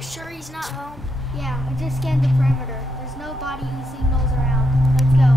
you sure he's not home? Yeah, I just scanned the perimeter. There's no body signals around. Let's go.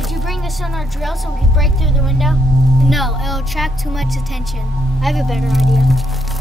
Did you bring the sonar drill so we could break through the window? No, it'll attract too much attention. I have a better idea.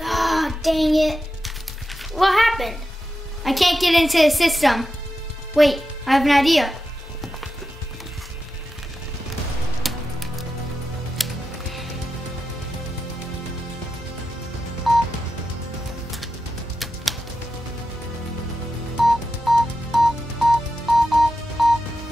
Ah, dang it. What happened? I can't get into the system. Wait, I have an idea.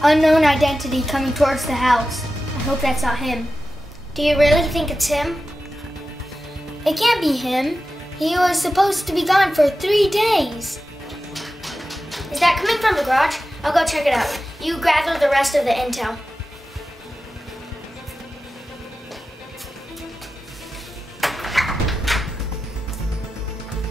Unknown identity coming towards the house. I hope that's not him. Do you really think it's him? It can't be him. He was supposed to be gone for three days. Is that coming from the garage? I'll go check it out. You gather the rest of the intel.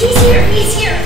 He's here, he's here.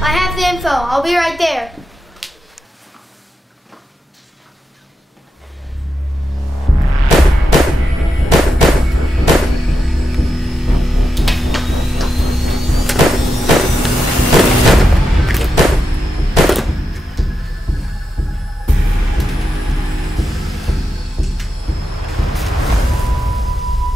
I have the info. I'll be right there.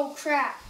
Oh crap.